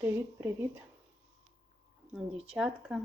Привіт-привіт, дівчатка.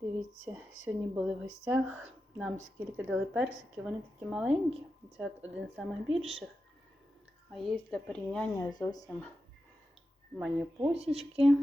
Дивіться, сьогодні були в гостях. Нам скільки дали персики, вони такі маленькі. Це один з самих більших. А є для порівняння зовсім манюпусічки.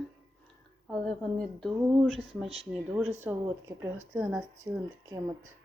Але вони дуже смачні, дуже солодкі. Пригостили нас цілим таким от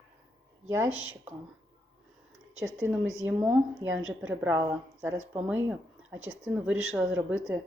ящиком. Частину ми з'їмо, я вже перебрала. Зараз помию, а частину вирішила зробити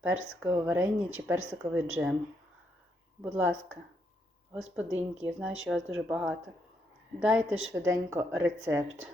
персикове варення чи персиковий джем. Будь ласка, господинки, я знаю, що вас дуже багато. Дайте швиденько рецепт,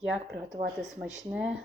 як приготувати смачне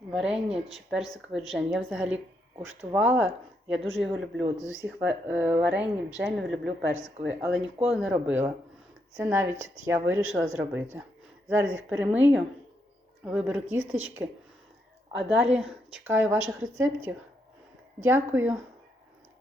варення чи персиковий джем. Я взагалі куштувала, я дуже його люблю. З усіх е, варень, джемів люблю персиковий, але ніколи не робила. Це навіть я вирішила зробити. Зараз їх перемию, виберу кісточки, а далі чекаю ваших рецептів. Дякую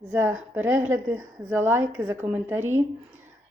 за перегляди, за лайки, за коментарі.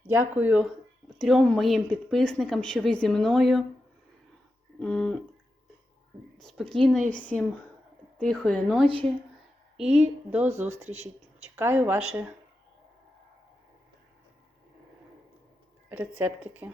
Дякую трьом моїм підписникам, що ви зі мною. Спокійної всім тихої ночі і до зустрічі. Чекаю ваші рецептики.